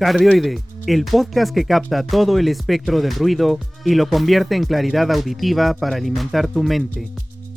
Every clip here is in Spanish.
Cardioide, el podcast que capta todo el espectro del ruido y lo convierte en claridad auditiva para alimentar tu mente,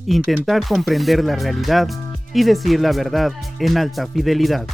intentar comprender la realidad y decir la verdad en alta fidelidad.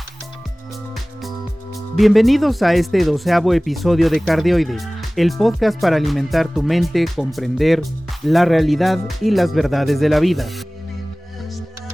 Bienvenidos a este doceavo episodio de Cardioide, el podcast para alimentar tu mente, comprender la realidad y las verdades de la vida.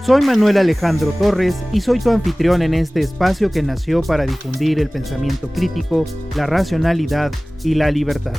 Soy Manuel Alejandro Torres y soy tu anfitrión en este espacio que nació para difundir el pensamiento crítico, la racionalidad y la libertad.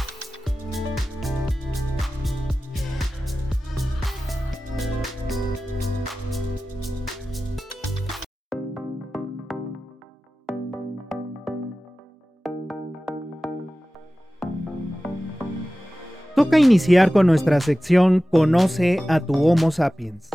Toca iniciar con nuestra sección Conoce a tu Homo sapiens.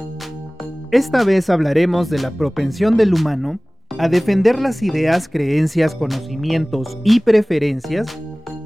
Esta vez hablaremos de la propensión del humano a defender las ideas, creencias, conocimientos y preferencias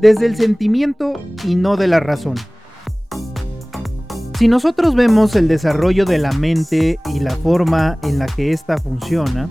desde el sentimiento y no de la razón. Si nosotros vemos el desarrollo de la mente y la forma en la que ésta funciona,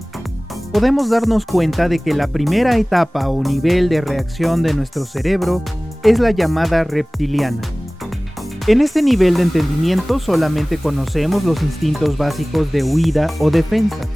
podemos darnos cuenta de que la primera etapa o nivel de reacción de nuestro cerebro es la llamada reptiliana. En este nivel de entendimiento solamente conocemos los instintos básicos de huida o defensa.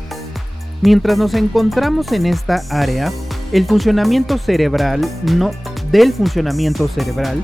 Mientras nos encontramos en esta área, el funcionamiento cerebral no del funcionamiento cerebral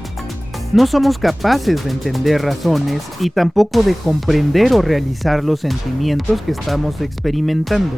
no somos capaces de entender razones y tampoco de comprender o realizar los sentimientos que estamos experimentando.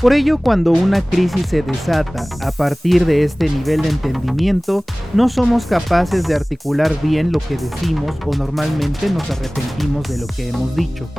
Por ello, cuando una crisis se desata a partir de este nivel de entendimiento, no somos capaces de articular bien lo que decimos o normalmente nos arrepentimos de lo que hemos dicho.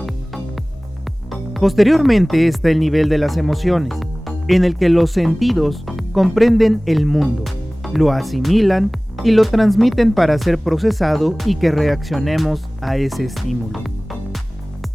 Posteriormente está el nivel de las emociones, en el que los sentidos comprenden el mundo, lo asimilan y lo transmiten para ser procesado y que reaccionemos a ese estímulo.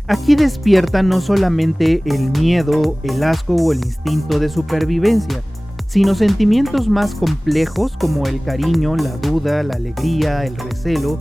Aquí despierta no solamente el miedo, el asco o el instinto de supervivencia, sino sentimientos más complejos como el cariño, la duda, la alegría, el recelo.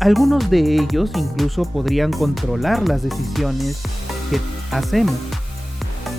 Algunos de ellos incluso podrían controlar las decisiones que hacemos.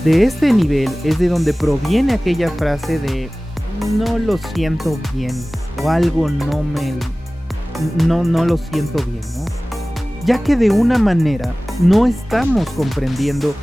De este nivel es de donde proviene aquella frase de no lo siento bien o algo no me no no lo siento bien, ¿no? ya que de una manera no estamos comprendiendo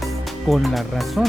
con la razón,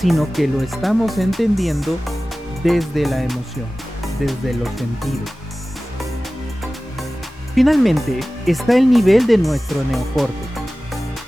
sino que lo estamos entendiendo desde la emoción, desde los sentidos. Finalmente, está el nivel de nuestro neocorte.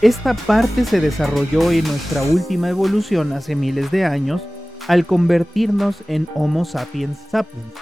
Esta parte se desarrolló en nuestra última evolución hace miles de años al convertirnos en Homo sapiens sapiens.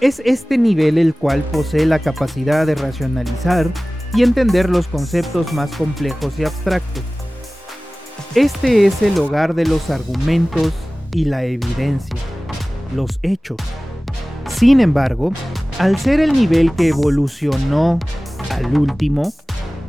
Es este nivel el cual posee la capacidad de racionalizar, y entender los conceptos más complejos y abstractos. Este es el hogar de los argumentos y la evidencia, los hechos. Sin embargo, al ser el nivel que evolucionó al último,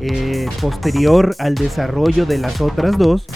eh, posterior al desarrollo de las otras dos,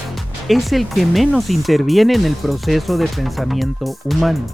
es el que menos interviene en el proceso de pensamiento humano.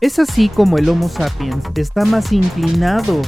Es así como el Homo sapiens está más inclinado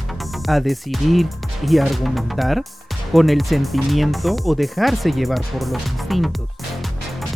a decidir y argumentar con el sentimiento o dejarse llevar por los instintos.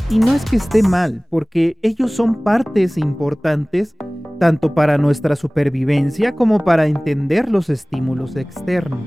Y no es que esté mal, porque ellos son partes importantes tanto para nuestra supervivencia como para entender los estímulos externos.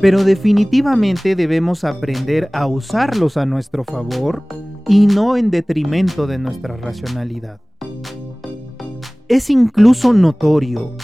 Pero definitivamente debemos aprender a usarlos a nuestro favor y no en detrimento de nuestra racionalidad. Es incluso notorio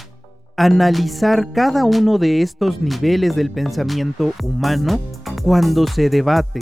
analizar cada uno de estos niveles del pensamiento humano cuando se debate,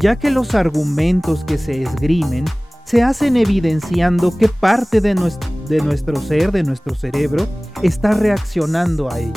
ya que los argumentos que se esgrimen se hacen evidenciando qué parte de nuestro, de nuestro ser, de nuestro cerebro, está reaccionando a ello.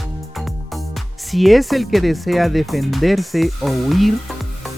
Si es el que desea defenderse o huir,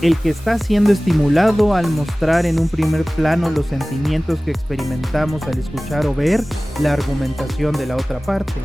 el que está siendo estimulado al mostrar en un primer plano los sentimientos que experimentamos al escuchar o ver la argumentación de la otra parte.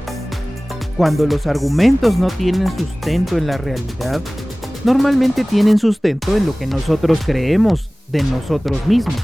Cuando los argumentos no tienen sustento en la realidad, normalmente tienen sustento en lo que nosotros creemos de nosotros mismos.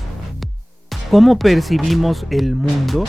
¿Cómo percibimos el mundo?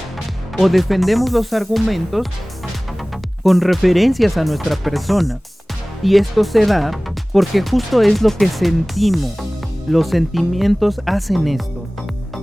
O defendemos los argumentos con referencias a nuestra persona. Y esto se da porque justo es lo que sentimos. Los sentimientos hacen esto.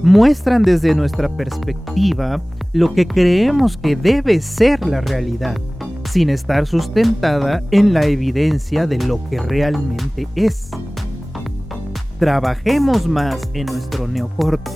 Muestran desde nuestra perspectiva lo que creemos que debe ser la realidad, sin estar sustentada en la evidencia de lo que realmente es. Trabajemos más en nuestro neocorte,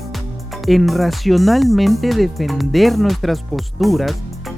en racionalmente defender nuestras posturas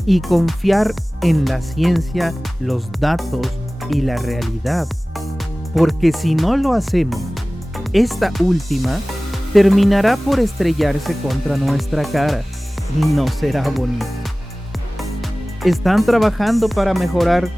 y confiar en la ciencia, los datos y la realidad. Porque si no lo hacemos, esta última terminará por estrellarse contra nuestra cara y no será bonito. Están trabajando para mejorar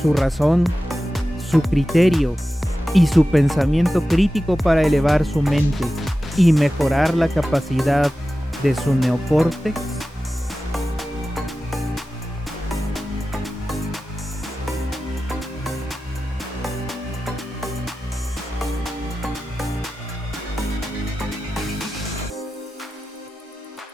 su razón, su criterio y su pensamiento crítico para elevar su mente y mejorar la capacidad de su neocórtex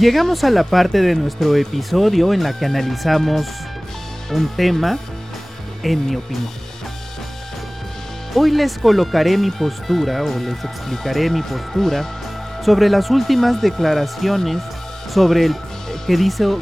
Llegamos a la parte de nuestro episodio en la que analizamos un tema, en mi opinión. Hoy les colocaré mi postura o les explicaré mi postura sobre las últimas declaraciones sobre el que,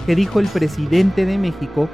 que dijo el presidente de México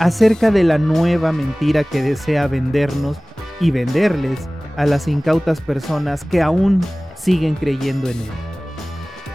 acerca de la nueva mentira que desea vendernos y venderles a las incautas personas que aún siguen creyendo en él.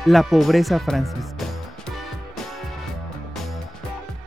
La pobreza franciscana.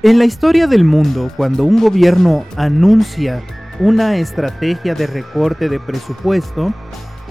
En la historia del mundo, cuando un gobierno anuncia una estrategia de recorte de presupuesto,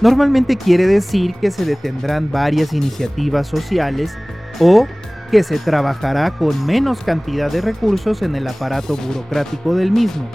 normalmente quiere decir que se detendrán varias iniciativas sociales o que se trabajará con menos cantidad de recursos en el aparato burocrático del mismo.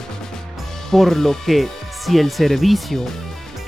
Por lo que si el servicio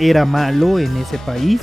era malo en ese país,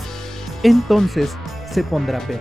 entonces se pondrá peor.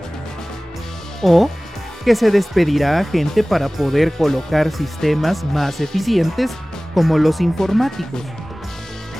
O que se despedirá a gente para poder colocar sistemas más eficientes como los informáticos.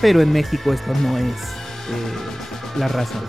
Pero en México esto no es eh, la razón.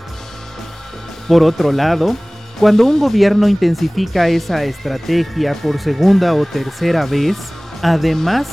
Por otro lado, cuando un gobierno intensifica esa estrategia por segunda o tercera vez, además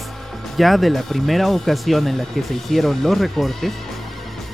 ya de la primera ocasión en la que se hicieron los recortes,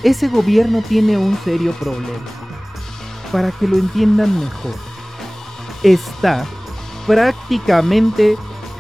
ese gobierno tiene un serio problema. Para que lo entiendan mejor está prácticamente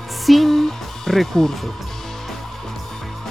sin recursos.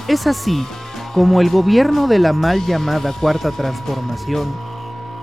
Es así como el gobierno de la mal llamada Cuarta Transformación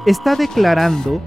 está declarando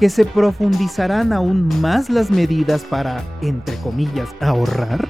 que se profundizarán aún más las medidas para, entre comillas, ahorrar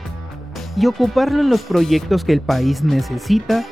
y ocuparlo en los proyectos que el país necesita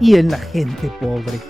y en la gente pobre.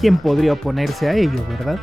¿Quién podría oponerse a ello, verdad?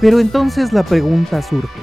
Pero entonces la pregunta surge.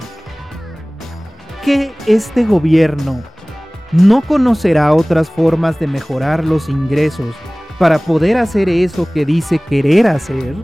¿Qué este gobierno no conocerá otras formas de mejorar los ingresos para poder hacer eso que dice querer hacer?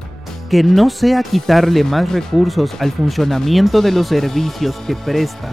Que no sea quitarle más recursos al funcionamiento de los servicios que presta,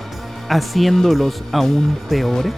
haciéndolos aún peores?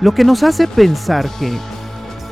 Lo que nos hace pensar que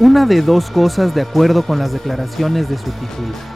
una de dos cosas de acuerdo con las declaraciones de su titular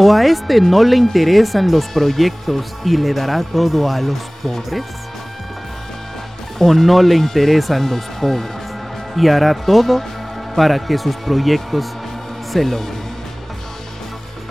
¿O a este no le interesan los proyectos y le dará todo a los pobres? ¿O no le interesan los pobres y hará todo para que sus proyectos se logren?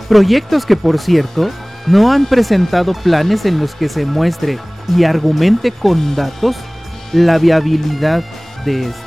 Proyectos que, por cierto, no han presentado planes en los que se muestre y argumente con datos la viabilidad de estos.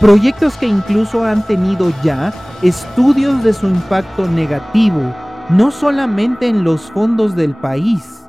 Proyectos que incluso han tenido ya estudios de su impacto negativo, no solamente en los fondos del país.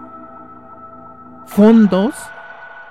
Fondos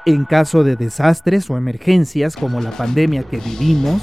en caso de desastres o emergencias como la pandemia que vivimos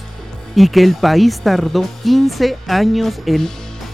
y que el país tardó 15 años en,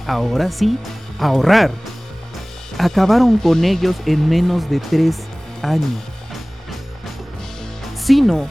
ahora sí, ahorrar. Acabaron con ellos en menos de 3 años. Sino,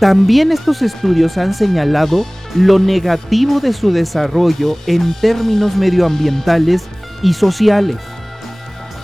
también estos estudios han señalado lo negativo de su desarrollo en términos medioambientales y sociales.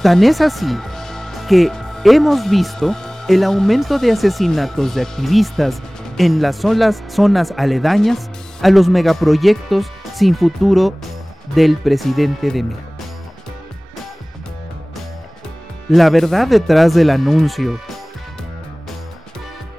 Tan es así que hemos visto el aumento de asesinatos de activistas en las zonas aledañas a los megaproyectos sin futuro del presidente de México. La verdad detrás del anuncio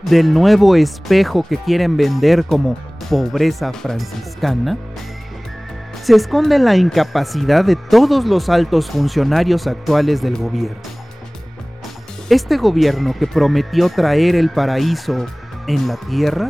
del nuevo espejo que quieren vender como pobreza franciscana, se esconde la incapacidad de todos los altos funcionarios actuales del gobierno. Este gobierno que prometió traer el paraíso en la tierra,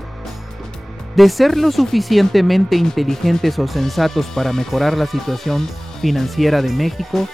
de ser lo suficientemente inteligentes o sensatos para mejorar la situación financiera de México,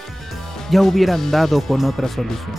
ya hubieran dado con otra solución.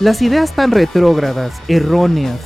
Las ideas tan retrógradas, erróneas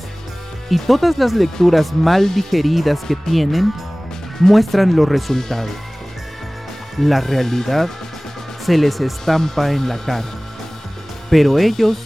y todas las lecturas mal digeridas que tienen muestran los resultados. La realidad se les estampa en la cara, pero ellos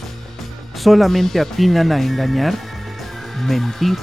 solamente atinan a engañar, mentir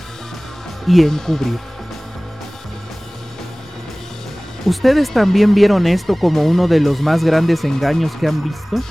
y encubrir. ¿Ustedes también vieron esto como uno de los más grandes engaños que han visto?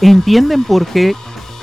¿Entienden por qué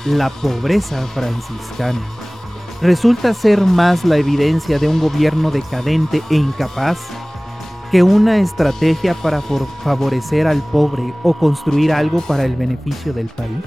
la pobreza franciscana resulta ser más la evidencia de un gobierno decadente e incapaz que una estrategia para favorecer al pobre o construir algo para el beneficio del país?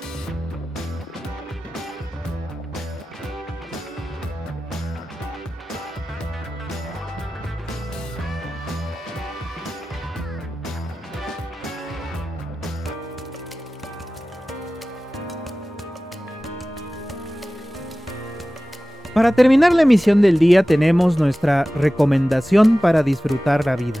Para terminar la emisión del día tenemos nuestra recomendación para disfrutar la vida.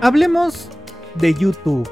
Hablemos de YouTube.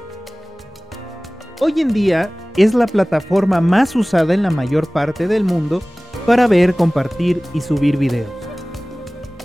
Hoy en día es la plataforma más usada en la mayor parte del mundo para ver, compartir y subir videos.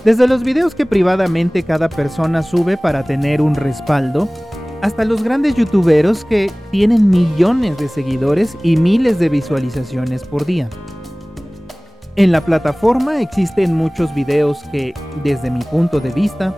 Desde los videos que privadamente cada persona sube para tener un respaldo, hasta los grandes youtuberos que tienen millones de seguidores y miles de visualizaciones por día. En la plataforma existen muchos videos que, desde mi punto de vista,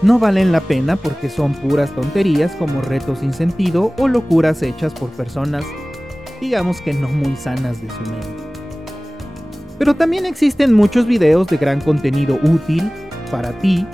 no valen la pena porque son puras tonterías como retos sin sentido o locuras hechas por personas, digamos que no muy sanas de su mente. Pero también existen muchos videos de gran contenido útil para ti,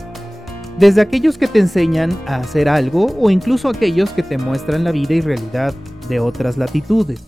desde aquellos que te enseñan a hacer algo o incluso aquellos que te muestran la vida y realidad de otras latitudes.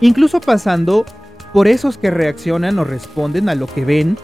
Incluso pasando por esos que reaccionan o responden a lo que ven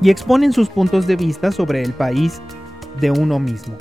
y exponen sus puntos de vista sobre el país de uno mismo.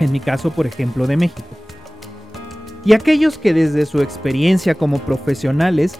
En mi caso, por ejemplo, de México. Y aquellos que desde su experiencia como profesionales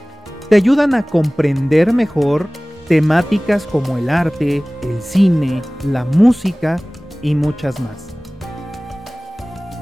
te ayudan a comprender mejor temáticas como el arte, el cine, la música y muchas más.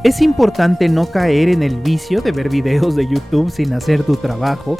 Es importante no caer en el vicio de ver videos de YouTube sin hacer tu trabajo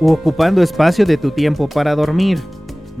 u ocupando espacio de tu tiempo para dormir.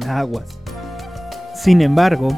Aguas. Sin embargo,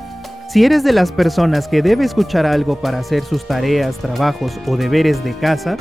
si eres de las personas que debe escuchar algo para hacer sus tareas, trabajos o deberes de casa,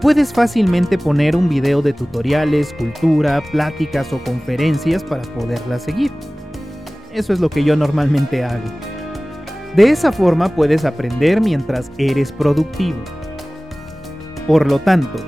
puedes fácilmente poner un video de tutoriales, cultura, pláticas o conferencias para poderla seguir. Eso es lo que yo normalmente hago. De esa forma puedes aprender mientras eres productivo. Por lo tanto,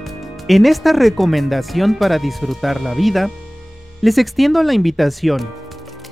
en esta recomendación para disfrutar la vida, les extiendo la invitación,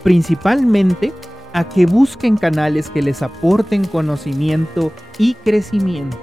principalmente a que busquen canales que les aporten conocimiento y crecimiento.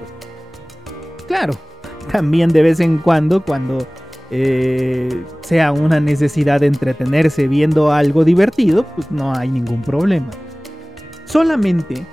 Claro, también de vez en cuando, cuando eh, sea una necesidad de entretenerse viendo algo divertido, pues no hay ningún problema. Solamente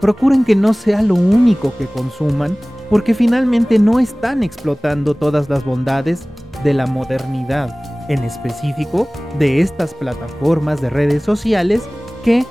procuren que no sea lo único que consuman porque finalmente no están explotando todas las bondades de la modernidad, en específico de estas plataformas de redes sociales que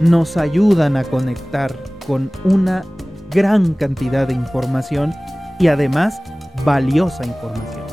nos ayudan a conectar con una gran cantidad de información y además valiosa información.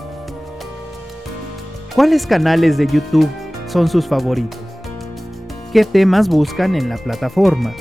¿Cuáles canales de YouTube son sus favoritos? ¿Qué temas buscan en la plataforma?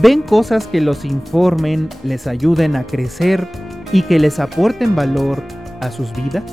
Ven cosas que los informen, les ayuden a crecer y que les aporten valor a sus vidas.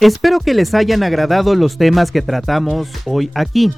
Espero que les hayan agradado los temas que tratamos hoy aquí.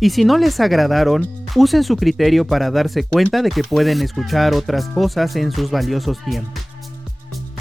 Y si no les agradaron, usen su criterio para darse cuenta de que pueden escuchar otras cosas en sus valiosos tiempos.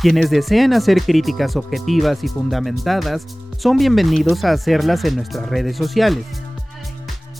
Quienes desean hacer críticas objetivas y fundamentadas son bienvenidos a hacerlas en nuestras redes sociales.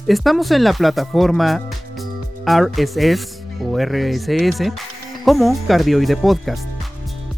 Estamos en la plataforma RSS o RSS como Cardioide Podcast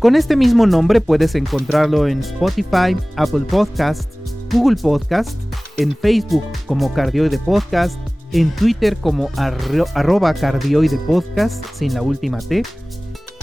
con este mismo nombre puedes encontrarlo en Spotify, Apple Podcast, Google Podcast, en Facebook como Cardioide Podcast, en Twitter como arroba cardioide podcast sin la última T.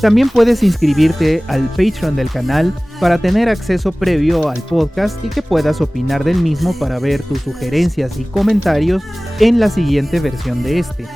También puedes inscribirte al Patreon del canal para tener acceso previo al podcast y que puedas opinar del mismo para ver tus sugerencias y comentarios en la siguiente versión de este.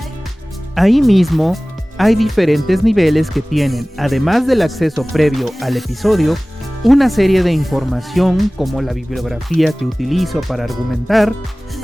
Ahí mismo hay diferentes niveles que tienen, además del acceso previo al episodio, una serie de información como la bibliografía que utilizo para argumentar,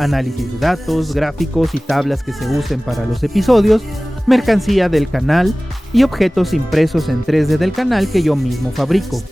análisis de datos, gráficos y tablas que se usen para los episodios, mercancía del canal y objetos impresos en 3D del canal que yo mismo fabrico.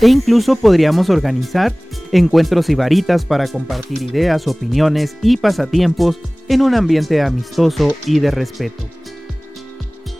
E incluso podríamos organizar encuentros y varitas para compartir ideas, opiniones y pasatiempos en un ambiente amistoso y de respeto.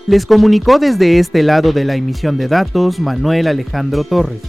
Les comunicó desde este lado de la emisión de datos Manuel Alejandro Torres.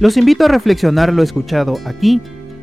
Los invito a reflexionar lo escuchado aquí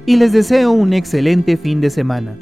y les deseo un excelente fin de semana.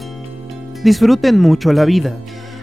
Disfruten mucho la vida.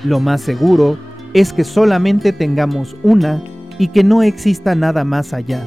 Lo más seguro es que solamente tengamos una y que no exista nada más allá.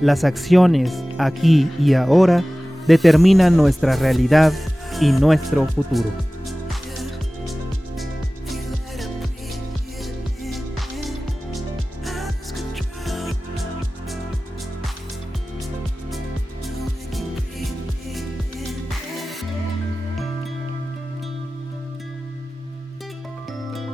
Las acciones aquí y ahora determinan nuestra realidad y nuestro futuro.